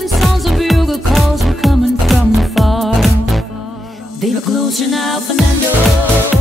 And sounds of bugle calls were coming from afar. They were closing out Fernando.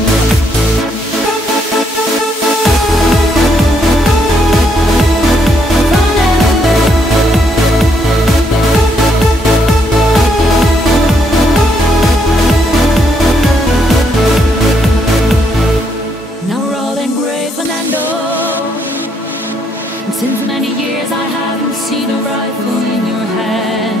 years I haven't seen a rifle in your hand.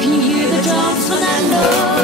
Can you hear the drums Fernando?